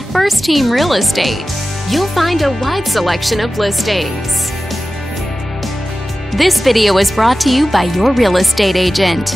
At First Team Real Estate, you'll find a wide selection of listings. This video is brought to you by your real estate agent.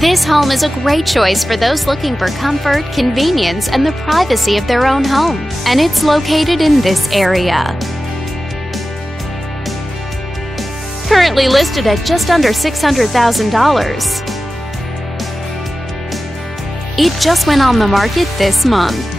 This home is a great choice for those looking for comfort, convenience, and the privacy of their own home, and it's located in this area. Currently listed at just under $600,000. It just went on the market this month.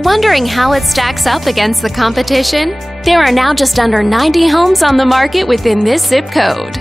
Wondering how it stacks up against the competition? There are now just under 90 homes on the market within this zip code.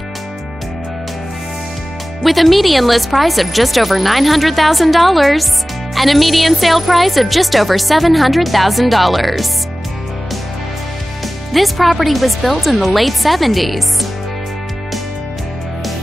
With a median list price of just over $900,000 and a median sale price of just over $700,000. This property was built in the late 70s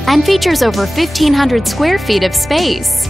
and features over 1,500 square feet of space,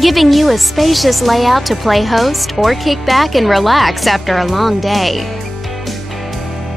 giving you a spacious layout to play host or kick back and relax after a long day.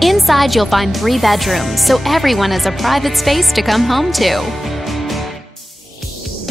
Inside, you'll find three bedrooms, so everyone has a private space to come home to,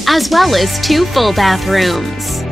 as well as two full bathrooms.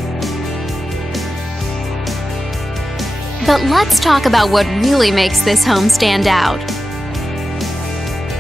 But let's talk about what really makes this home stand out.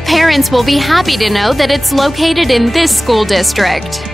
Parents will be happy to know that it's located in this school district.